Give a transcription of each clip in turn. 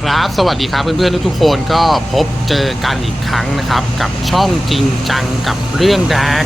ครับสวัสดีครับเพื่อนๆทุกๆคนก็พบเจอกันอีกครั้งนะครับ กับช่องจริงจังกับเรื่องแดก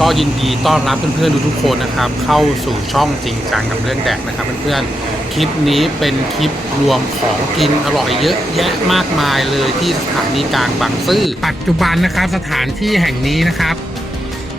ก็ยินดีต้อนรับเพื่อนๆทุกๆคนนะครับ เข้าสู่ช่องจริงจังกับเรื่องแดกนะครับเพื่อนๆคลิปนี้เป็นคลิปรวมของกินอร่อยเยอะแยะมากมายเลยที่สถานีกลางบางซื่อปัจจุบันนะครับสถานที่แห่งนี้นะครับ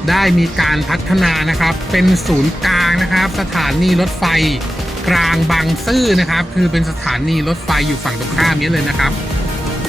ได้มีการพัฒนานะครับ เป็นศูนย์กลางนะครับ สถานีรถไฟ กลางบางซื่อนะครับ คือเป็นสถานีรถไฟอยู่ฝั่งตรงข้ามนี้เลยนะครับ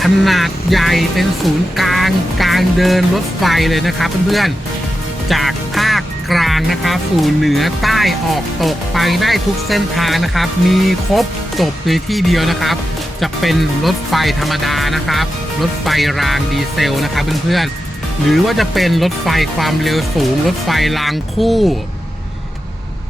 ขนาดใหญ่เป็นศูนย์กลางการเดินรถไฟเลยนะครับเพื่อนๆ จากภาคกลางนะครับสู่เหนือใต้ออกตกไปได้ทุกเส้นทางนะครับ มีครบจบในที่เดียวนะครับ จะเป็นรถไฟธรรมดานะครับ รถไฟรางดีเซลนะครับเพื่อนๆ หรือว่าจะเป็นรถไฟความเร็วสูง รถไฟรางคู่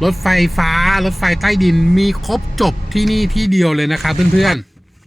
รถไฟฟ้ารถไฟใต้ดินมีครบจบที่นี่ที่เดียวเลยนะครับเพื่อน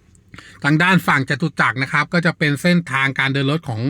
ๆ ทางด้านฝั่งจตุจักรนะครับ ก็จะเป็นเส้นทางการเดินรถของ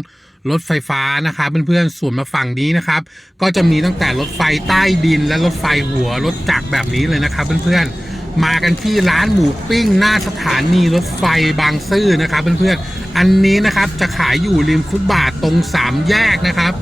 รถไฟฟ้านะครับเพื่อนๆส่วนมาฝั่งนี้นะครับ ก็จะมีตั้งแต่รถไฟใต้ดิน และรถไฟหัวรถจักรแบบนี้เลยนะครับเพื่อนๆมากันที่ร้านหมูปิ้ง หน้าสถานีรถไฟบางซื่อนะครับเพื่อนๆ อันนี้นะครับจะขายอยู่ริมฟุตบาทตรงสามแยกนะครับ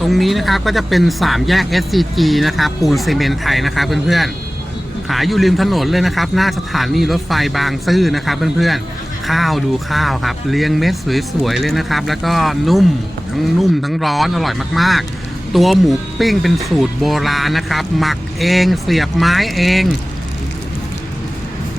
ตรงนี้นะครับก็จะเป็น 3 แยก SCG นะครับปูนซีเมนไทยนะครับเพื่อนๆขายอยู่ริมถนนเลยนะครับ หน้าสถานีรถไฟบางซื่อนะครับเพื่อนๆข้าวดูข้าวครับเรียงเม็ดสวยๆเลยนะครับ แล้วก็นุ่มทั้งนุ่มทั้งร้อนอร่อยมากๆ ตัวหมูปิ้งเป็นสูตรโบราณนะครับ หมักเองเสียบไม้เอง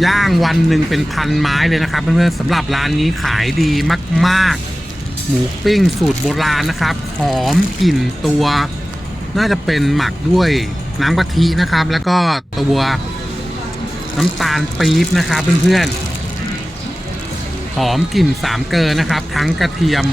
ย่างวันหนึ่งเป็นพันไม้เลยนะครับเพื่อนๆสำหรับร้านนี้ขายดีมาก ๆ หมูปิ้งสูตรโบราณนะครับ หอมกลิ่นตัว น่าจะเป็นหมักด้วยน้ำกะทินะครับ แล้วก็ตัวน้ำตาลปี๊บนะครับเพื่อนๆหอมกลิ่นสามเกลอนะครับ ทั้งกระเทียม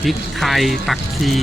พริกไทยตักชี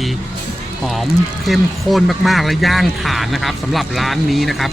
หอมเข้มข้นมากๆ และย่างถ่านนะครับสำหรับร้านนี้นะครับ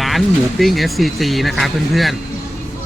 ร้านหมูปิ้ง SCG นะครับเพื่อน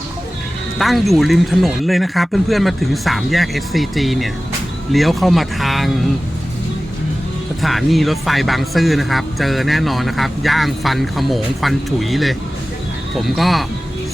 ๆตั้งอยู่ริมถนนเลยนะครับ เพื่อนๆมาถึง 3 แยก SCG เนี่ย เลี้ยวเข้ามาทางสถานีรถไฟบางซื่อนะครับ เจอแน่นอนนะครับ ย่างฟันขโมงฟันฉุยเลย ผมก็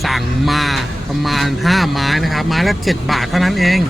สั่งมาประมาณ 5 ไม้นะครับ ไม้ละ 7 บาทเท่านั้นเอง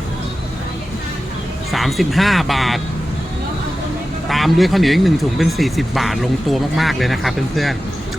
35 บาท ตามด้วยข้าวเหนียวอีกหนึ่งถุงเป็น 40 บาทลงตัวมาก ๆ เลยนะครับเพื่อน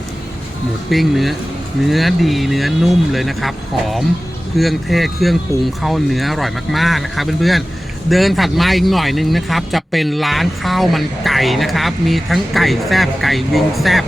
ๆ หมูปิ้งเนื้อ เนื้อดีเนื้อนุ่มเลยนะครับ หอมเครื่องเทศเครื่องปรุงเข้าเนื้ออร่อยมากๆนะครับเพื่อนๆ เดินถัดมาอีกหน่อยหนึ่งนะครับ จะเป็นร้านข้าวมันไก่นะครับ มีทั้งไก่แซบไก่วิงแซบ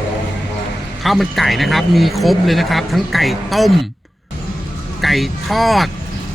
ข้าวมันไก่นะครับ มีครบเลยนะครับ ทั้งไก่ต้ม ไก่ทอด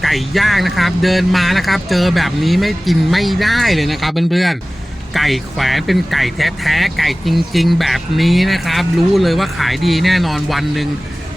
ไก่ย่างนะครับ เดินมานะครับ เจอแบบนี้ไม่กินไม่ได้เลยนะครับเพื่อนๆไก่แขวนเป็นไก่แท้ๆไก่จริง ๆ แบบนี้นะครับ รู้เลยว่าขายดีแน่นอนวันหนึ่ง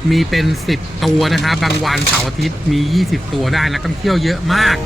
มีเป็น 10 ตัวนะครับ บางวันเสาร์อาทิตย์มี 20 ตัวได้นักท่องเที่ยวเยอะมาก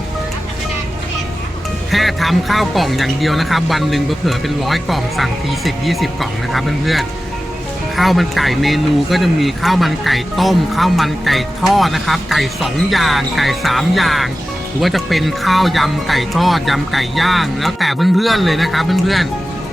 ค่ทำข้าวกล่องอย่างเดียวนะครับ วันหนึ่งเผื่อเป็นร้อยกล่องสั่งทีสิบยี่สิบกล่องนะครับเพื่อนๆข้าวมันไก่เมนูก็จะมีข้าวมันไก่ต้ม ข้าวมันไก่ทอดนะครับ ไก่สองอย่าง ไก่สามอย่าง หรือว่าจะเป็นข้าวยำไก่ทอดยำไก่ย่าง แล้วแต่เพื่อนๆเลยนะครับเพื่อน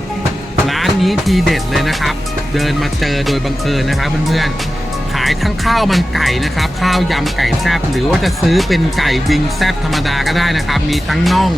ๆร้านนี้ทีเด็ดเลยนะครับ เดินมาเจอโดยบังเอิญนะครับเพื่อนๆขายทั้งข้าวมันไก่นะครับ ข้าวยำไก่แซบหรือว่าจะซื้อเป็นไก่วิงแซบธรรมดาก็ได้นะครับ มีทั้งน่อง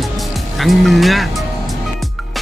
ทั้งเนื้อ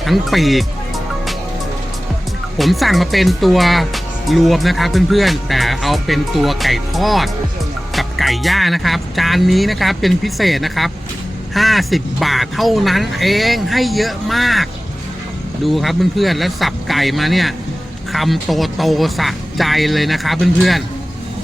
ทั้งปีก ผมสั่งมาเป็นตัวรวมนะครับเพื่อนๆ แต่เอาเป็นตัวไก่ทอดกับไก่ย่างนะครับ จานนี้นะครับเป็นพิเศษนะครับ 50 บาทเท่านั้นเองให้เยอะมาก ดูครับเพื่อนๆ แล้วสับไก่มาเนี่ยคำโตโตๆสะใจเลยนะครับเพื่อน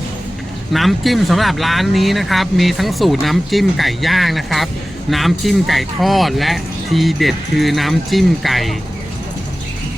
ๆน้ำจิ้มสำหรับร้านนี้นะครับ มีทั้งสูตรน้ำจิ้มไก่ย่างนะครับ น้ำจิ้มไก่ทอดและทีเด็ดคือน้ำจิ้มไก่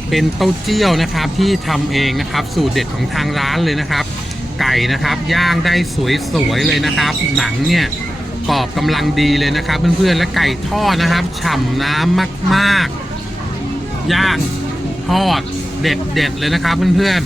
เป็นเต้าเจี้ยวนะครับที่ทำเองนะครับ สูตรเด็ดของทางร้านเลยนะครับ ไก่นะครับย่างได้สวยๆเลยนะครับ หนังเนี่ยกรอบกำลังดีเลยนะครับ เพื่อนๆและไก่ทอดนะครับฉ่ำน้ำมากๆ ย่างทอดเด็ดๆเลยนะครับเพื่อน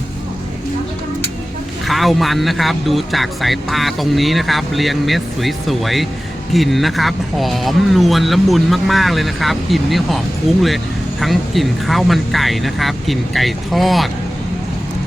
ๆข้าวมันนะครับ ดูจากสายตาตรงนี้นะครับ เรียงเม็ดสวยๆ กลิ่นนะครับ หอมนวลละมุนมาก ๆ เลยนะครับกลิ่นนี่หอมคุ้งเลย ทั้งกลิ่นข้าวมันไก่นะครับกลิ่นไก่ทอด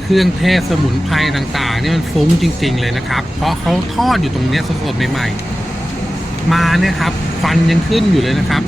เครื่องเทศสมุนไพรต่างๆนี่มันฟุ้งจริง ๆ เลยนะครับ เพราะเขาทอดอยู่ตรงนี้สดๆใหม่ๆมาเนี่ยครับควันยังขึ้นอยู่เลยนะครับ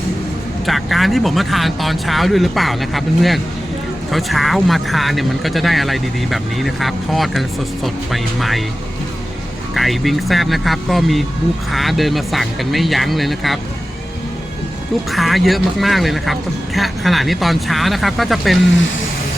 จากการที่ผมมาทานตอนเช้าด้วยหรือเปล่านะครับเพื่อนๆเช้าเช้าๆมาทานเนี่ยมันก็จะได้อะไรดีๆ แบบนี้นะครับ ทอดกันสดๆใหม่ๆ ไก่วิงแซบนะครับ ก็มีลูกค้าเดินมาสั่งกันไม่ยั้งเลยนะครับ ลูกค้าเยอะมากๆเลยนะครับแค่ขนาดนี้ตอนเช้านะครับ ก็จะเป็น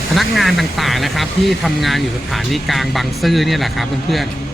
พนักงานต่างๆนะครับ ที่ทำงานอยู่สถานีกลางบางซื่อเนี่ยแหละครับเพื่อนๆ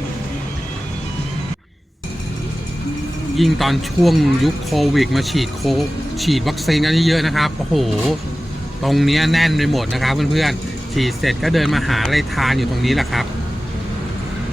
ยิ่งตอนช่วงยุคโควิดมาฉีดโคฉีดวัคซีนกันเยอะๆนะครับโอ้โหตรงนี้แน่นไปหมดนะครับเพื่อนๆฉีดเสร็จก็เดินมาหาอะไรทานอยู่ตรงนี้แหละครับ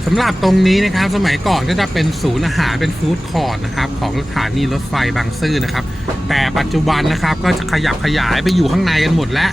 สำหรับตรงนี้นะครับสมัยก่อนก็จะเป็นศูนย์อาหารเป็นฟู้ดคอร์ทนะครับของสถานีรถไฟบางซื่อนะครับ แต่ปัจจุบันนะครับก็จะขยับขยายไปอยู่ข้างในกันหมดแล้ว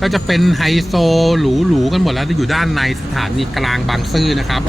ก็จะเป็นไฮโซหรูๆกันหมดแล้วอยู่ด้านในสถานีกลางบางซื่อนะครับ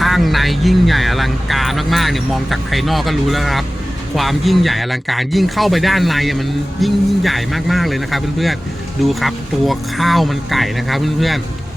ข้างในยิ่งใหญ่อลังการมากๆเนี่ยมองจากภายนอกก็รู้แล้วครับ ความยิ่งใหญ่อลังการยิ่งเข้าไปด้านในมันยิ่งยิ่งใหญ่มากๆเลยนะครับ เพื่อนๆดูครับตัวข้าวมันไก่นะครับเพื่อนๆ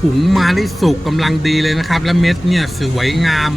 หุงมาได้สุกกำลังดีเลยนะครับ และเม็ดเนี่ยสวยงาม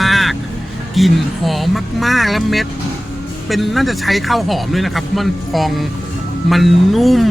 มากๆกลิ่นหอมมากๆ แล้วเม็ด เป็นน่าจะใช้ข้าวหอมด้วยนะครับเพราะมันพองมันนุ่ม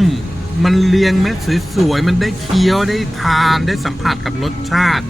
มันเรียงเม็ดสวยๆมันได้เคี้ยวได้ทานได้สัมผัสกับรสชาติ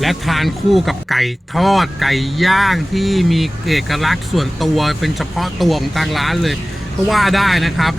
และทานคู่กับไก่ทอดไก่ย่างที่มีเอกลักษณ์ส่วนตัวเป็นเฉพาะตัวของทางร้านเลยก็ว่าได้นะครับ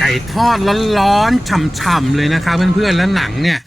ไก่ทอดร้อนๆฉ่ำๆเลยนะครับเพื่อนๆ แล้วหนังเนี่ย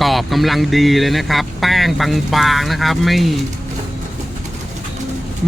กรอบกำลังดีเลยนะครับ แป้งบางๆนะครับ ไม่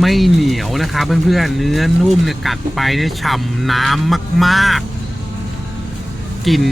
ไม่เหนียวนะครับ เพื่อนๆเนื้อนุ่มเนี่ยกัดไปเนี่ยฉ่ำน้ำมาก ๆกลิ่น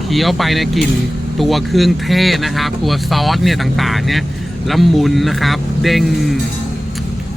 เคี้ยวไปเนี่ยกลิ่นตัวเครื่องเทศนะครับ ตัวซอสเนี่ยต่างๆ เนี่ยละมุนนะครับ เด้ง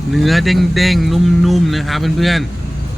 เนื้อเด้งๆนุ่มๆนะครับเพื่อน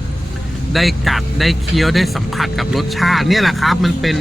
ๆได้กัดได้เคี้ยวได้สัมผัสกับรสชาติเนี่ยแหละครับ มันเป็น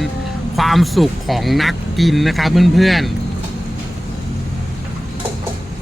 ความสุขของนักกินนะครับเพื่อนๆ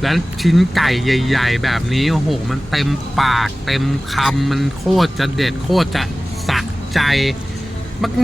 แล้วชิ้นไก่ใหญ่ ๆ แบบนี้โอ้โห มันเต็มปาก เต็มคำมันโคตรจะเด็ดโคตรจะสะใจ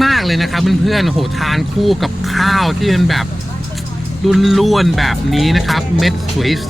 มาก ๆ เลยนะครับเพื่อนๆโอ้โหทานคู่กับข้าวที่เป็นแบบล้วนๆแบบนี้นะครับ เม็ด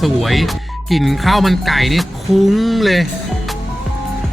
สวยๆกลิ่นข้าวมันไก่นี่คุ้งเลย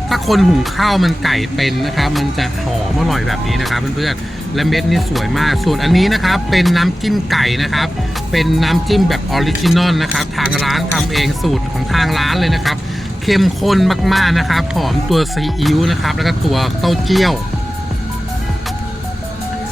ถ้าคนหุงข้าวมันไก่เป็นนะครับ มันจะหอมอร่อยแบบนี้นะครับเพื่อนๆและเม็ดนี่สวยมาก ส่วนอันนี้นะครับเป็นน้ำจิ้มไก่นะครับ เป็นน้ำจิ้มแบบออริจินอลนะครับ ทางร้านทำเองสูตรของทางร้านเลยนะครับ เข้มข้นมากๆนะครับ หอมตัวซีอิ๊วนะครับ แล้วก็ตัวเต้าเจี้ยว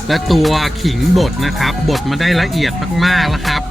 และตัวขิงบดนะครับ บดมาได้ละเอียดมากๆนะครับ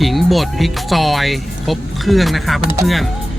ขิงบดพริกซอย ครบเครื่องนะครับเพื่อนๆ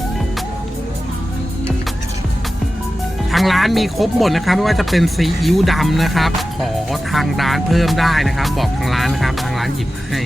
างร้านมีครบหมดนะครับ ไม่ว่าจะเป็นซีอิ๊วดำนะครับ ขอทางร้านเพิ่มได้นะครับ บอกทางร้านนะครับ ทางร้านหยิบให้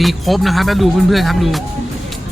มีครบนะครับ แล้วดูเพื่อนๆครับดู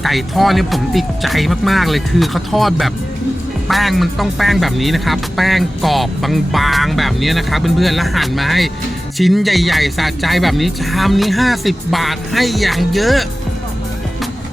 ไก่ทอดเนี่ยผมติดใจมากๆเลยคือเขาทอดแบบแป้งมันต้องแป้งแบบนี้นะครับ แป้งกรอบบางๆแบบนี้นะครับเพื่อนๆแล้วหั่นมาให้ชิ้นใหญ่ๆสะใจแบบนี้ชามนี้ 50 บาทให้อย่างเยอะ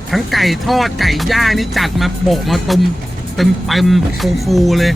ทั้งไก่ทอดไก่ย่างนี่จัดมาโปะมาตุมเต็มเต็มๆฟูๆเลย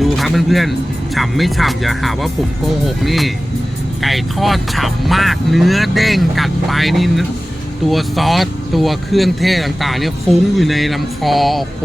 ดูครับเพื่อนๆ ฉ่ำไม่ฉ่ำอย่าหาว่าผมโกหกนี่ ไก่ทอดฉ่ำมากเนื้อเด้งกัดไปนี่ตัวซอสตัวเครื่องเทศต่างๆ เนี่ยฟุ้งอยู่ในลำคอโอ้โห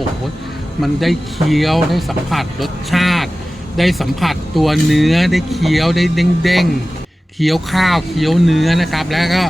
มันได้เคี้ยวได้สัมผัสรสชาติ ได้สัมผัสตัวเนื้อได้เคี้ยวได้เด้งๆเคี้ยวข้าวเคี้ยวเนื้อนะครับ แล้วก็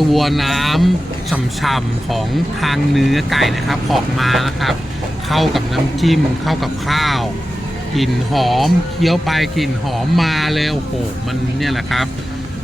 ตัวน้ำฉ่ำๆของทางเนื้อไก่นะครับออกมานะครับ เข้ากับน้ำจิ้มเข้ากับข้าว กลิ่นหอมเคี้ยวไปกลิ่นหอมมาเลยโอ้โหมันเนี่ยแหละครับ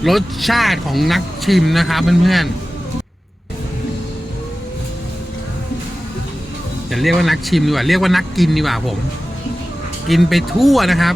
รสชาติของนักชิมนะครับเพื่อนๆอย่าเรียกว่านักชิมดีกว่าเรียกว่านักกินดีกว่าผม กินไปทั่วนะครับ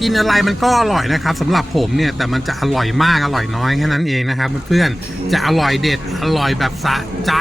กินอะไรมันก็อร่อยนะครับสำหรับผมเนี่ยแต่มันจะอร่อยมากอร่อยน้อยแค่นั้นเองนะครับเพื่อนๆจะอร่อยเด็ดอร่อยแบบสะใจ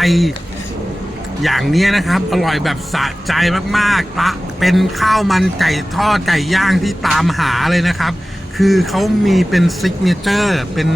อย่างเนี้ยนะครับ อร่อยแบบสะใจมากๆตะเป็นข้าวมันไก่ทอดไก่ย่างที่ตามหาเลยนะครับ คือเขามีเป็นซิกเนเจอร์เป็น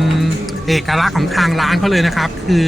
เอกลักษณ์ของทางร้านเขาเลยนะครับ คือ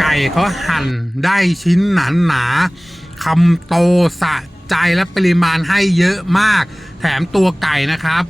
ไก่เขาหั่นได้ชิ้นหนาหนาๆคำโตสะใจและปริมาณให้เยอะมาก แถมตัวไก่นะครับ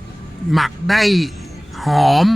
หมักได้หอม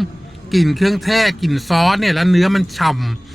กลิ่นเครื่องเทศกลิ่นซอสเนี่ยแล้วเนื้อมันฉ่ำ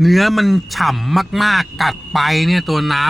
เนื้อมันฉ่ำมากๆ กัดไปเนี่ยตัวน้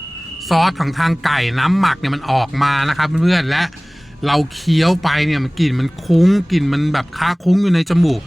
ำซอสของทางไก่น้ำหมักเนี่ยมันออกมานะครับเพื่อนๆและเราเคี้ยวไปเนี่ยมันกลิ่นมันคุ้งกลิ่นมันแบบค้าคุ้งอยู่ในจมูก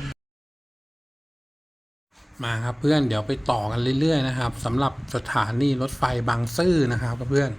มาครับเพื่อนเดี๋ยวไปต่อกันเรื่อยๆนะครับสำหรับสถานีรถไฟบางซื่อนะครับเพื่อน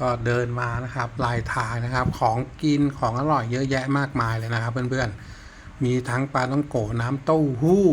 ก็เดินมานะครับลายทางนะครับของกินของอร่อยเยอะแยะมากมายเลยนะครับ เพื่อนๆมีทั้งปลาต้องโกน้ำเต้าหู้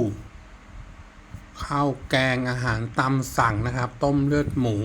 ข้าวแกงอาหารตามสั่งนะครับ ต้มเลือดหมู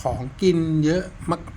ของกินเยอะ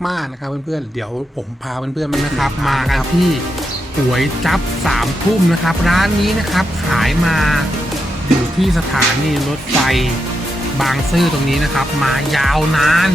มาก ๆ นะครับ เพื่อนๆเดี๋ยวผมพาเพื่อนๆมานะครับ มากันที่ก๋วยจับสามทุ่มนะครับ ร้านนี้นะครับขายมาอยู่ที่สถานีรถไฟบางซื่อตรงนี้นะครับ มายาวนาน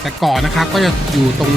แต่ก่อนนะครับก็จะอยู่ตรง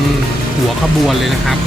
หัวขบวนเลยนะครับ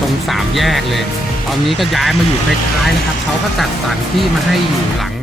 ตรงสามแยกเลย ตอนนี้ก็ย้ายมาอยู่ท้ายๆนะครับ เขาก็จัดสรรที่มาให้อยู่หลัง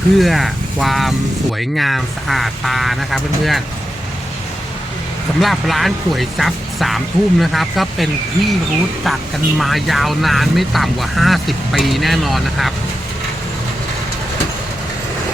เพื่อความสวยงามสะอาดตานะครับเพื่อนๆสำหรับร้านก๋วยจับสามทุ่มนะครับ ก็เป็นที่รู้จักกันมายาวนานไม่ต่ำกว่า 50 ปีแน่นอนนะครับ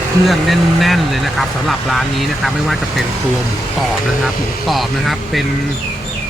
เครื่องแน่น ๆ เลยนะครับสำหรับร้านนี้นะครับ ไม่ว่าจะเป็นตัวหมูกรอบนะครับ หมูกรอบนะครับ เป็น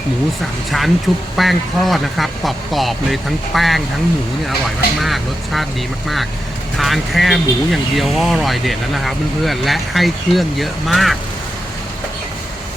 หมูสามชั้นชุบแป้งทอดนะครับกรอบๆเลยทั้งแป้งทั้งหมูเนี่ยอร่อยมากๆ รสชาติดีมากๆ ทานแค่หมูอย่างเดียวก็อร่อยเด็ดแล้วนะครับเพื่อนๆและให้เครื่องเยอะมาก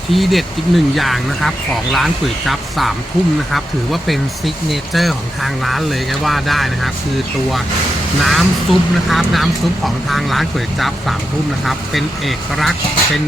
ที่เด็ดอีกหนึ่งอย่างนะครับ ของร้านก๋วยจั๊บสามทุ่มนะครับ ถือว่าเป็นซิกเนเจอร์ของทางร้านเลยก็ว่าได้นะครับ คือตัวน้ำซุปนะครับ น้ำซุปของทางร้านก๋วยจั๊บสามทุ่มนะครับ เป็นเอกลักษณ์เป็น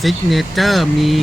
ซิกเนเจอร์มี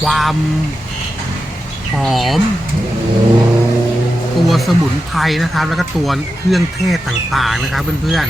ความหอม ตัวสมุนไพรนะครับ แล้วก็ตัวเครื่องเทศต่างๆนะครับเพื่อน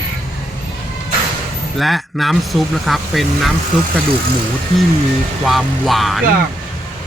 ๆ และน้ำซุปนะครับ เป็นน้ำซุปกระดูกหมูที่มีความหวาน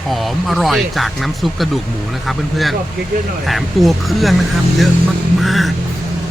หอมอร่อยจากน้ำซุปกระดูกหมูนะครับเพื่อนกรอบเยอะๆหน่อยๆแถมตัวเครื่องนะครับเยอะมาก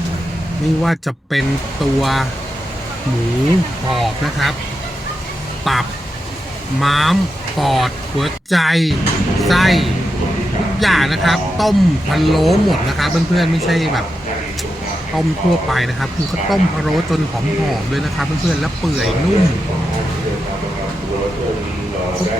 ๆ ไม่ว่าจะเป็นตัวหมูกรอบนะครับ ตับม้ามปอดหัวใจ ไส้ทุก อย่างนะครับ ต้มพะโล้หมดนะครับเพื่อนๆไม่ใช่แบบต้มทั่วไปนะครับ คือเขาต้มพะโล้จนหอมๆเลยนะครับ เพื่อนๆแล้วเปื่อยนุ่ม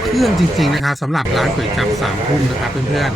เครื่องจริง ๆนะครับสำหรับร้านก๋วยจั๊บสามทุ่มนะครับ เพื่อน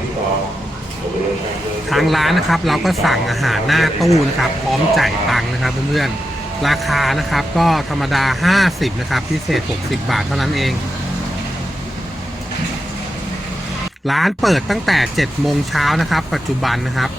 ๆทางร้านนะครับ เราก็สั่งอาหารหน้าตู้นะครับ พร้อมจ่ายตังค์นะครับ เพื่อนๆราคานะครับก็ธรรมดา 50 นะครับ พิเศษ 60 บาทเท่านั้นเอง ร้านเปิดตั้งแต่7โมงเช้านะครับ ปัจจุบันนะครับ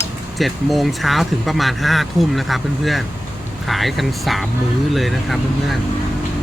7โมงเช้าถึงประมาณ5ทุ่มนะครับเพื่อนๆขายกัน 3 มื้อเลยนะครับเพื่อน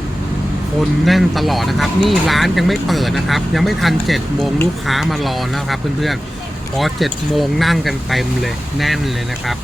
ๆคนแน่นตลอดนะครับ นี่ร้านยังไม่เปิดนะครับ ยังไม่ทัน7โมงลูกค้ามารอนะครับ เพื่อนๆพอ7โมงนั่งกันเต็มเลยแน่นเลยนะครับ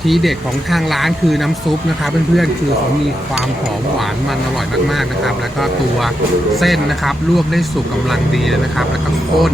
ทีเด็ดของทางร้านคือน้ำซุปนะครับเพื่อนๆคือเขามีความหอมหวานมันอร่อยมากๆนะครับ แล้วก็ตัวเส้นนะครับลวกได้สุกกำลังดีเลยนะครับ แล้วก็ข้น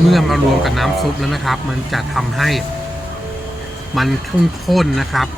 เมื่อมารวมกับน้ำซุปแล้วนะครับ มันจะทำให้มันข้นๆนะครับ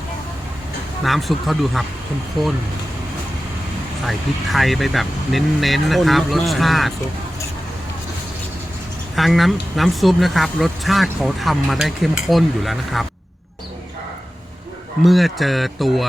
น้ำซุปเขาดูครับข้นๆใส่พริกไทยไปแบบเน้นๆนะครับ รสชาติทางน้ำน้ำซุปนะครับ รสชาติเขาทำมาได้เข้มข้นอยู่แล้วนะครับ เมื่อเจอตัว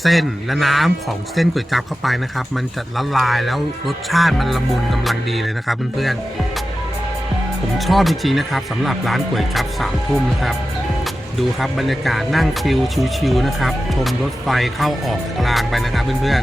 เส้นและน้ำของเส้นก๋วยจั๊บเข้าไปนะครับ มันจะละลายแล้วรสชาติมันละมุนกำลังดีเลยนะครับเพื่อนๆ ผมชอบจริงๆนะครับสำหรับร้านก๋วยจั๊บสามทุ่มนะครับ ดูครับบรรยากาศนั่งฟิลชิวๆนะครับ ชมรถไฟเข้าออกกลางไปนะครับเพื่อน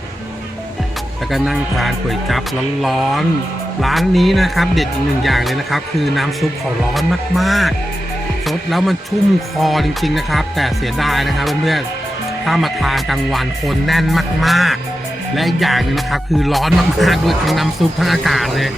ๆ แล้วก็นั่งทานก๋วยจั๊บร้อนๆ ร้านนี้นะครับ เด็ดอีกหนึ่งอย่างเลยนะครับ คือน้ำซุปเขาร้อนมากๆ สดแล้วมันชุ่มคอจริง ๆ นะครับ แต่เสียดายนะครับเพื่อนๆถ้ามาทานกลางวันคนแน่นมากๆ และอีกอย่างหนึงนะครับ คือร้อนมากๆด้วยทั้งน้ำซุปทั้งอากาศเลย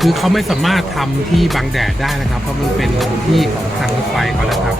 คือเขาไม่สามารถทำที่บางแดดได้นะครับ เพราะมันเป็นที่ของทางรถไฟเขานะครับ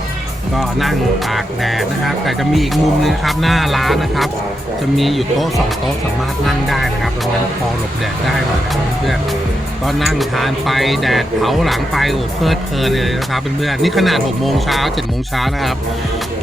ก็นั่งตากแดดนะครับ แต่จะมีอีกมุมนึงนะครับหน้าร้านนะครับ จะมีอยู่โต๊ะสองโต๊ะสามารถนั่งได้นะครับตรงนั้นพอหลบแดดได้หน่อยนะครับเพื่อนก็นั่งทานไปแดดเผาหลังไปโอ้เพลิดเพลินเลยนะครับเพื่อนๆนี่ขนาด6โมงเช้า7โมงเช้านะครับ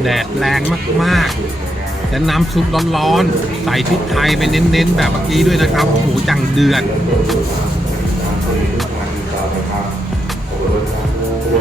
แดดแรงมากๆและน้ำซุปร้อนๆ ใส่พริกไทยไปเน้นๆ แบบเมื่อกี้ด้วยนะครับโอ้โหจังเดือด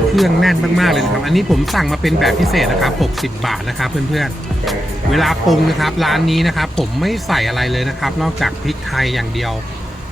เครื่องแน่นมากๆเลยนะครับ อันนี้ผมสั่งมาเป็นแบบพิเศษนะครับ 60 บาทนะครับ เพื่อนๆ เวลาปรุงนะครับร้านนี้นะครับ ผมไม่ใส่อะไรเลยนะครับ นอกจากพริกไทยอย่างเดียว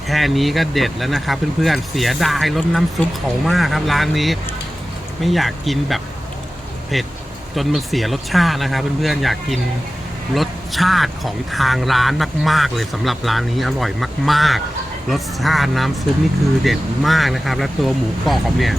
แค่นี้ก็เด็ดแล้วนะครับ เพื่อนๆ เสียดายรสน้ำซุปเขามากครับ ร้านนี้ ไม่อยากกินแบบเผ็ดจนมันเสียรสชาตินะครับ เพื่อนๆ อยากกินรสชาติของทางร้านมาก ๆ เลยสำหรับร้านนี้อร่อยมาก ๆ รสชาติน้ำซุปนี่คือเด็ดมากนะครับ และตัวหมูกรอบเนี่ย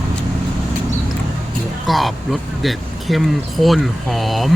หมูกรอบรสเด็ดเข้มข้นหอม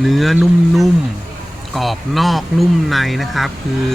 เนื้อนุ่มๆกรอบนอกนุ่มในนะครับ คือ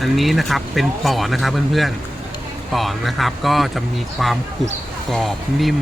อันนี้นะครับเป็นปอดนะครับเพื่อนๆปอดนะครับ ก็จะมีความกรุบกรอบนิ่ม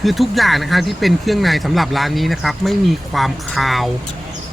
คือทุกอย่างนะครับที่เป็นเครื่องในสำหรับร้านนี้นะครับ ไม่มีความคาว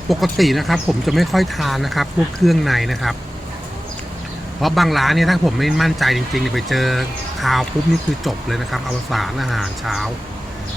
ปกตินะครับ ผมจะไม่ค่อยทานนะครับ พวกเครื่องในนะครับ เพราะบางร้านเนี่ยถ้าผมไม่มั่นใจจริงๆเนี่ยไปเจอคาวปุ๊บนี่คือจบเลยนะครับอวสานอาหารเช้า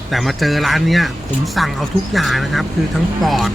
แต่มาเจอร้านเนี้ยผมสั่งเอาทุกอย่างนะครับ คือทั้งปอด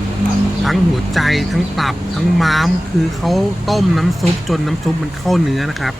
ทั้งหัวใจ ทั้งตับ ทั้งม้าม คือเขาต้มน้ำซุปจนน้ำซุปมันเข้าเนื้อนะครับ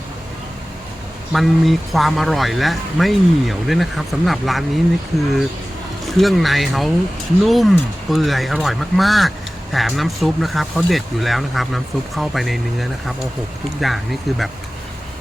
มันมีความอร่อยและไม่เหนียวด้วยนะครับสำหรับร้านนี้นี่คือเครื่องในเขานุ่มเปื่อยอร่อยมาก แถมน้ำซุปนะครับเขาเด็ดอยู่แล้วนะครับ น้ำซุปเข้าไปในเนื้อนะครับโอ้โหทุกอย่างนี่คือแบบ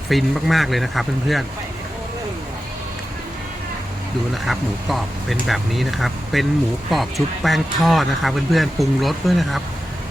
ฟินมากๆเลยนะครับเพื่อนๆดูนะครับ หมูกรอบเป็นแบบนี้นะครับ เป็นหมูกรอบชุบแป้งทอดนะครับเพื่อนๆปรุงรสด้วยนะครับ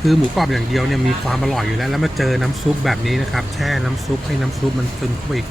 คือหมูกรอบอย่างเดียวเนี่ยมีความอร่อยอยู่แล้ว แล้วมาเจอน้ำซุปแบบนี้นะครับ แช่น้ำซุปให้น้ำซุปมันซึมเข้าไปอีก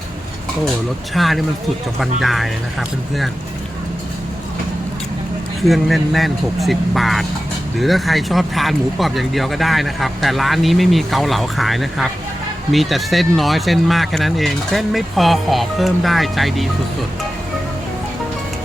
โอ้รสชาตินี่มันสุดจะบรรยายเลยนะครับเพื่อนๆเครื่องแน่นๆ60 บาท รือถ้าใครชอบทานหมูกรอบอย่างเดียวก็ได้นะครับ แต่ร้านนี้ไม่มีเกาเหลาขายนะครับ มีแต่เส้นน้อยเส้นมากแค่นั้นเอง เส้นไม่พอขอเพิ่มได้ใจดีสุด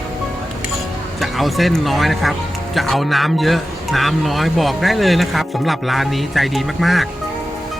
ๆ จะเอาเส้นน้อยนะครับ จะเอาน้ำเยอะน้ำน้อยบอกได้เลยนะครับสำหรับร้านนี้ใจดีมาก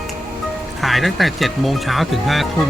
ๆ ขายตั้งแต่7โมงเช้าถึง5ทุ่ม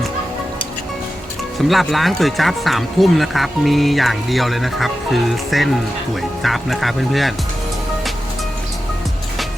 สำหรับร้านก๋วยจั๊บสามทุ่มนะครับ มีอย่างเดียวเลยนะครับ คือเส้นก๋วยจั๊บนะครับเพื่อนๆ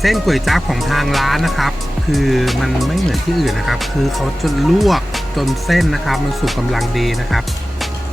เส้นก๋วยจั๊บของทางร้านนะครับ คือมันไม่เหมือนที่อื่นนะครับ คือเขาจนลวกจนเส้นนะครับ มันสุกกำลังดีนะครับ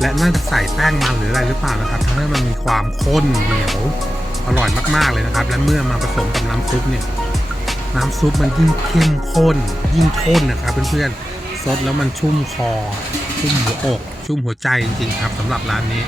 และน่าจะใส่แป้งมันหรืออะไรหรือเปล่านะครับทำให้มันมีความข้นเหนียวอร่อยมากๆเลยนะครับ และเมื่อมาผสมกับน้ำซุปเนี่ยน้ำซุปมันยิ่งเข้มข้น ยิ่งข้นนะครับ เพื่อนๆซดแล้วมันชุ่มคอ ชุ่มหัวอก ชุ่มหัวใจจริงๆครับสำหรับร้านนี้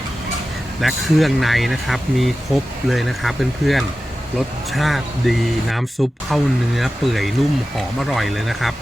และเครื่องในนะครับมีครบเลยนะครับเพื่อนๆ รสชาติดีน้ำซุปเข้าเนื้อเปื่อยนุ่มหอมอร่อยเลยนะครับ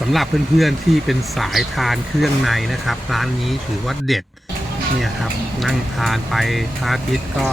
สำหรับเพื่อนๆที่เป็นสายทานเครื่องในนะครับ ร้านนี้ถือว่าเด็ดเนี่ยครับนั่งทานไปพระอาทิตย์ก็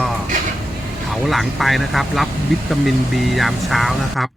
เผาหลังไปนะครับ รับวิตามินบียามเช้านะครับ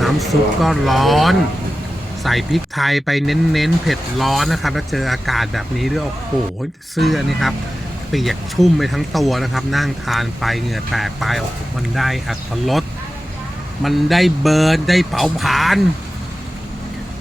น้ำซุปก็ร้อน ใส่พริกไทยไปเน้นๆ เผ็ดร้อนนะครับ แล้วเจออากาศแบบนี้ด้วยโอ้โหเสื้อนี่ครับ เปียกชุ่มไปทั้งตัวนะครับ นั่งทานไปเหงื่อแตกไปมันได้อัตรสมันได้เบิร์นได้เผาผลาญ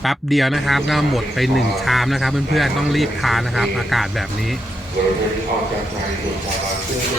แป๊บเดียวนะครับก็หมดไปหนึ่งชามนะครับเพื่อนๆต้องรีบทานนะครับ อากาศแบบนี้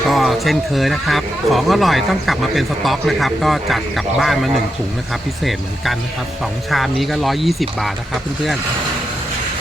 ก็เช่นเคยนะครับ ของอร่อยต้องกลับมาเป็นสต็อกนะครับ ก็จัดกลับบ้านมาหนึ่งถุงนะครับ พิเศษเหมือนกันนะครับสองชามนี้ก็120บาทนะครับเพื่อนๆ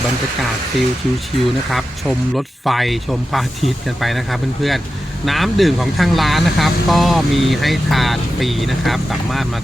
บรรยากาศฟิลชิวๆนะครับ ชมรถไฟชมพระอาทิตย์กันไปนะครับเพื่อนๆ น้ำดื่มของทางร้านนะครับ ก็มีให้ทานฟรีนะครับ สามารถมา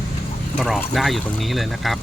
กรอกได้อยู่ตรงนี้เลยนะครับ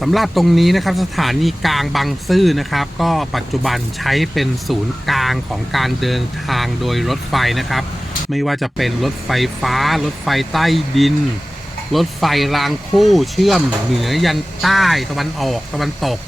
สำหรับตรงนี้นะครับสถานีกลางบางซื่อนะครับ ก็ปัจจุบันใช้เป็นศูนย์กลางของการเดินทางโดยรถไฟนะครับ ไม่ว่าจะเป็นรถไฟฟ้า รถไฟใต้ดิน รถไฟรางคู่เชื่อมเหนือยันใต้ตะวันออกตะวันตก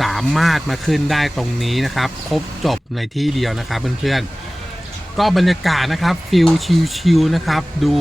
สามารถมาขึ้นได้ตรงนี้นะครับ ครบจบในที่เดียวนะครับเพื่อนๆก็บรรยากาศนะครับฟิลชิลๆนะครับ ดู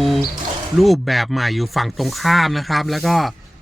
รูปแบบใหม่อยู่ฝั่งตรงข้ามนะครับ แล้วก็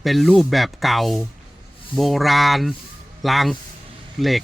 เป็นรูปแบบเก่าโบราณรางเหล็ก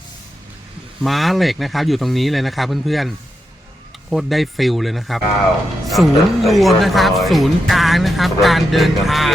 ม้าเหล็กนะครับ อยู่ตรงนี้เลยนะครับเพื่อนๆ โคตรได้ฟิลเลยนะครับ ศูนย์รวมนะครับ ศูนย์กลางนะครับ การเดินทาง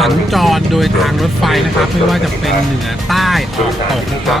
สัญจรโดยทางรถไฟนะครับ ไม่ว่าจะเป็นเหนือใต้ออกตกนะครับ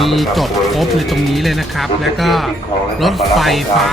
มีจดครบเลยตรงนี้เลยนะครับ แล้วก็รถไฟฟ้า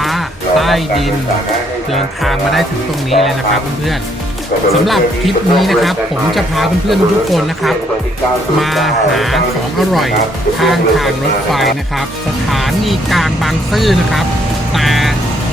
ใต้ดิน เดินทางมาได้ถึงตรงนี้เลยนะครับเพื่อนสำหรับคลิปนี้นะครับ ผมจะพาเพื่อนๆทุกๆคนนะครับ มาหาของอร่อยข้างทางรถไฟนะครับ สถานีกลางบางซื่อนะครับ แต่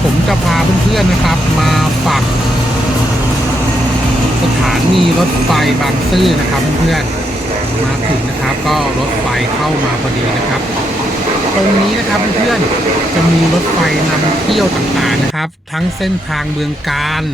ผมจะพาเพื่อนๆนะครับ มาฝักสถานีรถไฟบางซื่อนะครับเพื่อนๆมาถึงนะครับก็รถไฟเข้ามาพอดีนะครับ ตรงนี้นะครับเพื่อนๆจะมีรถไฟนำเที่ยวต่างๆนะครับ ทั้งเส้นทางเมืองการ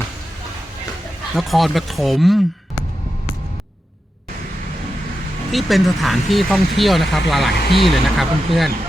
นครปฐมที่เป็นสถานที่ท่องเที่ยวนะครับหลายๆที่เลยนะครับเพื่อนๆ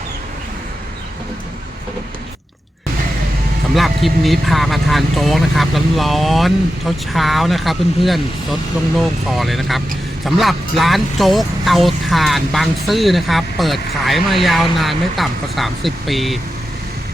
ำหรับคลิปนี้พามาทานโจ๊กนะครับร้อนๆเช้าๆนะครับ เพื่อนๆสดโล่งๆคอเลยนะครับสำหรับร้านโจ๊กเตาถ่านบางซื่อนะครับ เปิดขายมายาวนานไม่ต่ำกว่า30 ปี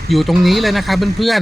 อยู่ตรงนี้เลยนะครับเพื่อน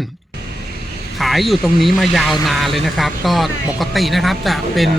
ๆขายอยู่ตรงนี้มายาวนานเลยนะครับ ก็ปกตินะครับจะเป็น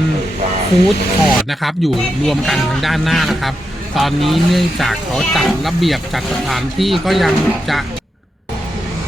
ฟู้ดคอร์ทนะครับ อยู่รวมกันทางด้านหน้านะครับ ตอนนี้เนื่องจากเขาจัดระเบียบจัดสถานที่ก็ยังจะ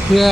เพื่อ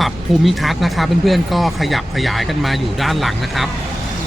ปรับภูมิทัศน์นะครับเพื่อนๆก็ขยับขยายกันมาอยู่ด้านหลังนะครับ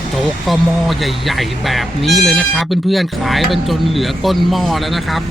โจ๊กก็หม้อใหญ่ ๆ แบบนี้เลยนะครับเพื่อนๆขายเป็นจนเหลือก้นหม้อแล้วนะครับ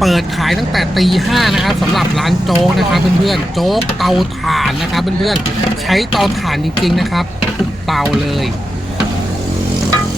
เปิดขายตั้งแต่ตีห้านะครับสำหรับร้านโจ๊กนะครับเพื่อนๆโจ๊กเตาถ่านนะครับเพื่อนๆใช้เตาถ่านจริง ๆนะครับทุกเตาเลย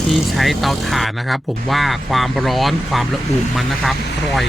ที่ใช้เตาถ่านนะครับ ผมว่าความร้อนความระอุมันนะครับอร่อย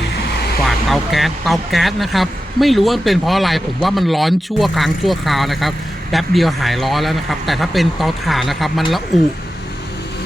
กว่าเตาแก๊สเตาแก๊สนะครับไม่รู้ว่าเป็นเพราะอะไรผมว่ามันร้อนชั่วครั้งชั่วคราวนะครับแป๊บเดียวหายร้อนแล้วนะครับ แต่ถ้าเป็นเตาถ่านนะครับ มันระอุ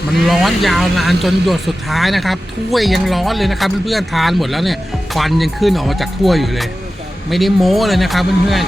มันร้อนยาวนานจนหยดสุดท้ายนะครับถ้วยยังร้อนเลยนะครับเพื่อนๆทานหมดแล้วเนี่ยควันยังขึ้นออกมาจากถ้วยอยู่เลย ไม่ได้โม้เลยนะครับเพื่อน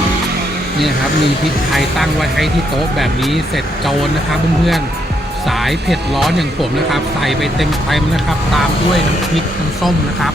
ๆเนี่ยครับมีพริกไทยตั้งไว้ให้ที่โต๊ะแบบนี้เสร็จโจรนะครับเพื่อนๆสายเผ็ดร้อนอย่างผมนะครับ ใส่ไปเต็มเต็มนะครับ ตามด้วยน้ำพริกน้ำส้มนะครับ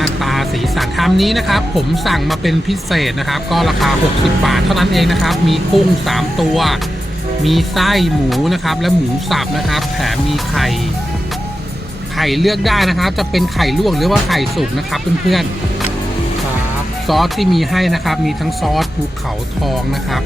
น้าตาสีสันทำนี้นะครับ ผมสั่งมาเป็นพิเศษนะครับ ก็ราคา 60 บาทเท่านั้นเองนะครับ มีกุ้ง 3 ตัว มีไส้หมูนะครับ และหมูสับนะครับ แถมมีไข่ ไข่เลือกได้นะครับ จะเป็นไข่ลวกหรือว่าไข่สุกนะครับ เพื่อนๆครับซอสที่มีให้นะครับ มีทั้งซอสภูเขาทองนะครับ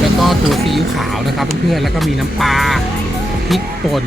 แล้วก็ตัวซีอิ๊วขาวนะครับเพื่อนๆ แล้วก็มีน้ำปลาพริกป่น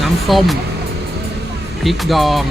น้ำส้ม ริกดอง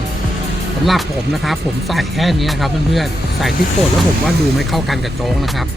สำหรับผมนะครับ ผมใส่แค่นี้นะครับเพื่อนๆใส่พริกป่นแล้วผมว่าดูไม่เข้ากันกับโจ๊กนะครับ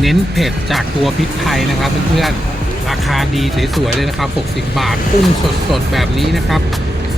เน้นเผ็ดจากตัวพริกไทยนะครับเพื่อนๆ ราคาดีสวยๆเลยนะครับ 60 บาทกุ้งสดๆ แบบนี้นะครับ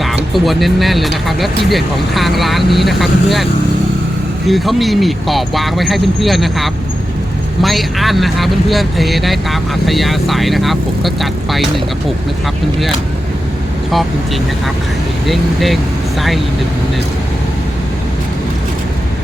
สามตัวแน่นๆเลยนะครับ และทีเด็ดของทางร้านนี้นะครับเพื่อนๆ คือเขามีหมี่กรอบวางไว้ให้เพื่อนๆนะครับ ไม่อั้นนะครับเพื่อนๆเทได้ตามอัธยาศัยนะครับ ผมก็จัดไปหนึ่งกระปุกนะครับเพื่อนๆชอบจริงๆนะครับไข่เด้งเด้งไส้หนึ่งหนึ่ง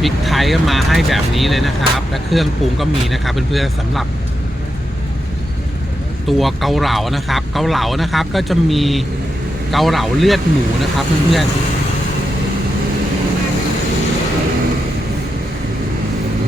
พริกไทยก็มาให้แบบนี้เลยนะครับ และเครื่องปรุงก็มีนะครับเพื่อนๆสำหรับ ตัวเกาเหลานะครับ เกาเหลานะครับก็จะมีเกาเหลาเลือดหมูนะครับเพื่อนๆ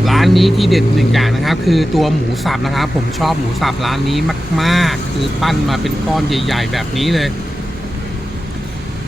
ร้านนี้ที่เด็ดหนึ่งอย่างนะครับ คือตัวหมูสับนะครับ ผมชอบหมูสับร้านนี้มาก ๆ คือปั้นมาเป็นก้อนใหญ่ ๆ แบบนี้เลย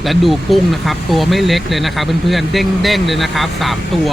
และดูกุ้งนะครับ ตัวไม่เล็กเลยนะครับเพื่อนๆเด้งๆเลยนะครับสามตัว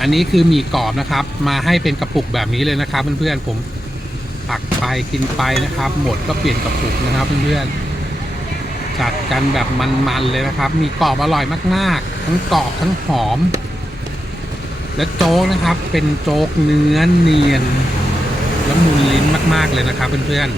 อันนี้คือหมี่กรอบนะครับ มาให้เป็นกระปุกแบบนี้เลยนะครับเพื่อนๆผมตักไปกินไปนะครับ หมดก็เปลี่ยนกระปุกนะครับเพื่อนๆจัดกันแบบมันๆเลยนะครับ มีกรอบอร่อยมาก ๆ ทั้งกรอบทั้งหอม และโจ๊กนะครับ เป็นโจ๊กเนื้อเนียนและมุนลิ้นมาก ๆ เลยนะครับ เพื่อน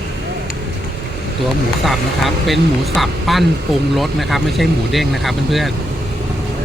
ๆ ตัวหมูสับนะครับ เป็นหมูสับปั้นปรุงรสนะครับ ไม่ใช่หมูเด้งนะครับ เพื่อน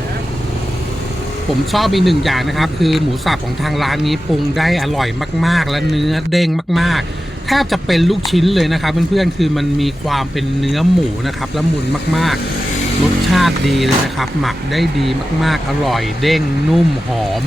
ๆ ผมชอบอีกหนึ่งอย่างนะครับ คือหมูสับของทางร้านนี้ปรุงได้อร่อยมาก ๆ และเนื้อเด้งมาก ๆ แทบจะเป็นลูกชิ้นเลยนะครับ เพื่อนๆ คือมันมีความเป็นเนื้อหมูนะครับ ละมุนมาก ๆ รสชาติดีเลยนะครับ หมักได้ดีมากๆ อร่อย เด้งนุ่มหอม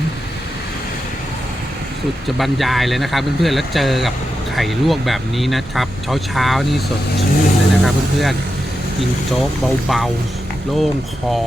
สุดจะบรรยายเลยนะครับ เพื่อนๆแล้วเจอกับไข่ลวกแบบนี้นะครับ เช้าๆนี่สดชื่นเลยนะครับ เพื่อนๆกินโจ๊กเบาๆโล่งคอ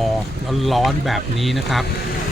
ร้อนๆแบบนี้นะครับ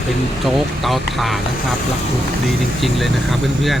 เป็นโจ๊กเตาถ่านนะครับละอุดดีจริง ๆ เลยนะครับ เพื่อน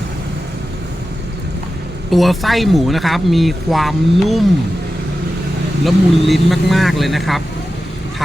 ๆตัวไส้หมูนะครับมีความนุ่มแล้วมุนลิ้นมาก ๆ เลยนะครับ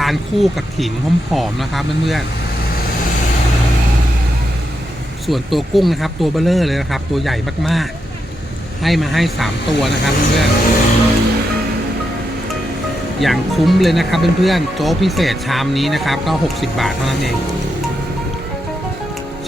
านคู่กับขิงหอมๆนะครับเพื่อนๆส่วนตัวกุ้งนะครับ ตัวเบลเลอร์เลยนะครับ ตัวใหญ่มากๆ ให้มาให้สามตัวนะครับเพื่อนๆอย่างคุ้มเลยนะครับเพื่อนๆโจ๊กพิเศษชามนี้นะครับ ก็ 60 บาทเท่านั้นเอง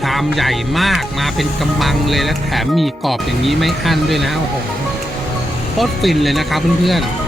ชามใหญ่มากมาเป็นกำมังเลยและแถมมีกรอบอย่างนี้ไม่อั้นด้วยนะโอ้โหโคตรฟินเลยนะครับเพื่อนๆ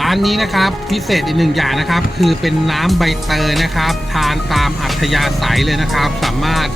ร้านนี้นะครับพิเศษอีกหนึ่งอย่างนะครับ คือเป็นน้ำใบเตยนะครับ ทานตามอัธยาศัยเลยนะครับ สามารถ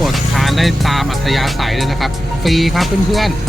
กดทานได้ตามอัธยาศัยเลยนะครับ ฟรีครับเพื่อนๆ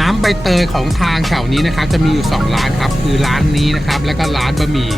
น้ำใบเตยของทางแถวนี้นะครับ จะมีอยู่สองร้านครับ คือร้านนี้นะครับ แล้วก็ร้านบะหมี่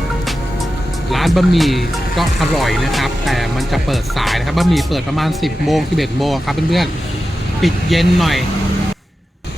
ร้านบะหมี่ก็อร่อยนะครับ แต่มันจะเปิดสายนะครับบะหมี่เปิดประมาณ 10โมง11โมงครับเพื่อนๆปิดเย็นหน่อย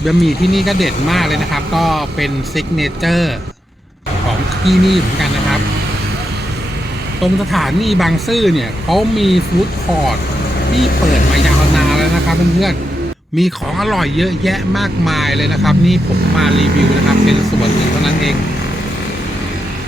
บะหมี่ที่นี่ก็เด็ดมากเลยนะครับ ก็เป็นซิกเนเจอร์ของที่นี่เหมือนกันนะครับ ตรงสถานีบางซื่อเนี่ยเขามีฟู้ดคอร์ทที่เปิดมายาวนานแล้วนะครับเพื่อนๆมีของอร่อยเยอะแยะมากมายเลยนะครับ นี่ผมมารีวิวนะครับ เป็นส่วนหนึ่งเท่านั้นเอง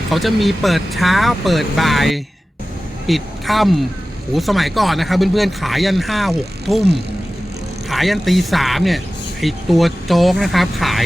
เขาจะมีเปิดเช้าเปิดบ่ายปิดค่ำโหสมัยก่อนนะครับเพื่อนๆขายยันห้าหกทุ่มขายยันตีสามเนี่ย ไอตัวโจ๊กนะครับ ขาย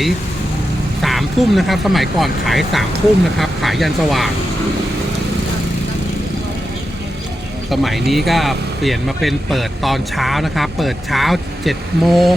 สามทุ่มนะครับ สมัยก่อนขายสามทุ่มนะครับ ขายยันสว่าง สมัยนี้ก็เปลี่ยนมาเป็นเปิดตอนเช้านะครับ เปิดเช้าเจ็ดโมง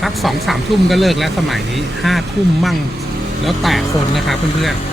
สักสองสามทุ่มก็เลิกแล้วสมัยนี้ห้าทุ่มมั่ง แล้วแต่คนนะครับเพื่อนๆ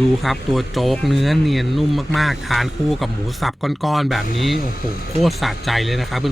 ดูครับตัวโจ๊กเนื้อเนียนนุ่มมากๆ ทานคู่กับหมูสับก้อนๆแบบนี้โอ้โหโคตรสะใจเลยนะครับเ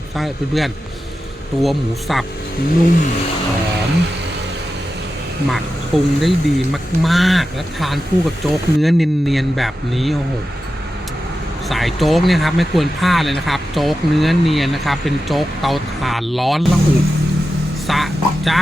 พื่อนๆตัวหมูสับนุ่มหอมหมักปรุงได้ดีมากๆ แล้วทานคู่กับโจ๊กเนื้อเนียนๆแบบนี้โอ้โหสายโจ๊กเนี่ยครับไม่ควรพลาดเลยนะครับ โจ๊กเนื้อเนียนนะครับ เป็นโจ๊กเตาถ่านร้อนละอุสะใจ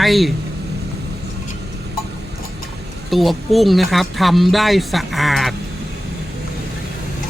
ตัวกุ้งนะครับทำได้สะอาด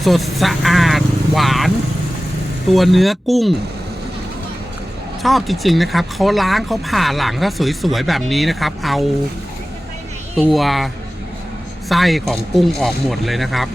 สดสะอาดหวาน ตัวเนื้อกุ้ง ชอบจริง ๆ นะครับเขาล้างเขาผ่าหลังก็สวย ๆ แบบนี้นะครับ เอาตัวไส้ของกุ้งออกหมดเลยนะครับ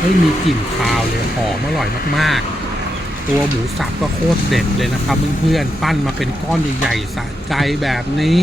ไม่มีกลิ่นคาวเลยหอมอร่อยมาก ๆ ตัวหมูสับก็โคตรเด็ดเลยนะครับเพื่อนๆปั้นมาเป็นก้อนใหญ่ๆสะใจแบบนี้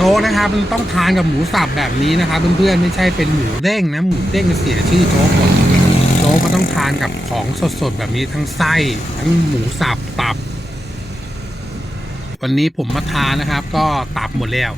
จ๊กนะครับมันต้องทานกับหมูสับแบบนี้นะครับเพื่อนๆไม่ใช่เป็นหมูเด้งนะหมูเด้งเสียชื่อโจ๊กหมดโจ๊กมันต้องทานกับของสดๆแบบนี้ทั้งไส้ทั้งหมูสับตับ วันนี้ผมมาทานนะครับ ก็ตับหมดแล้ว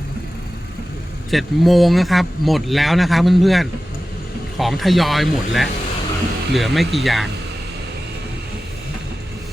เจ็ดโมงนะครับ หมดแล้วนะครับเพื่อนๆของทยอยหมดแล้ว เหลือไม่กี่อย่าง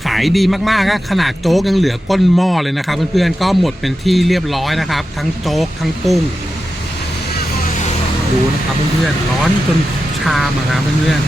ขายดีมากๆครับขนาดโจ๊กยังเหลือก้นหม้อเลยนะครับ เพื่อนๆก็หมดเป็นที่เรียบร้อยนะครับ ทั้งโจ๊กทั้งกุ้งดูนะครับเพื่อนๆร้อนจนชามอะครับเพื่อน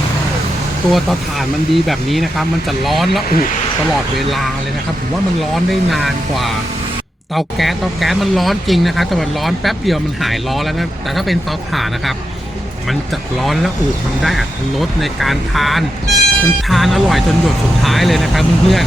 ๆตัวเตาถ่านมันดีแบบนี้นะครับ มันจะร้อนและอุตลอดเวลาเลยนะครับ ผมว่ามันร้อนได้นานกว่าเตาแก๊สเตาแก๊สมันร้อนจริงนะครับแต่มันร้อนแป๊บเดียวมันหายร้อนแล้วนะแต่ถ้าเป็นเตาถ่านนะครับ มันจะร้อนและอุมันได้อัตรสในการทานมันทานอร่อยจนหยดสุดท้ายเลยนะครับเพื่อน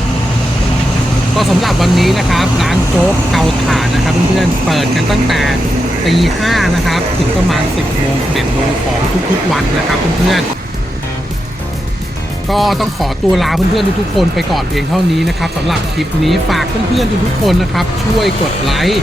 ๆก็สำหรับวันนี้นะครับ ร้านโจ๊กเตาถ่านนะครับเพื่อนๆเปิดกันตั้งแต่ตีห้านะครับ ถึงประมาณ 10โมง11โมงของทุกๆวันนะครับเพื่อนๆก็ต้องขอตัวลาเพื่อนๆทุกๆคนไปก่อนเพียงเท่านี้นะครับสำหรับคลิปนี้ฝากเพื่อนๆทุกๆคนนะครับ ช่วยกดไลค์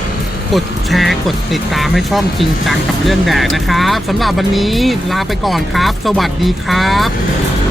กดแชร์กดติดตามให้ช่องจริงจังกับเรื่องแดกนะครับสำหรับวันนี้ลาไปก่อนครับ สวัสดีครับ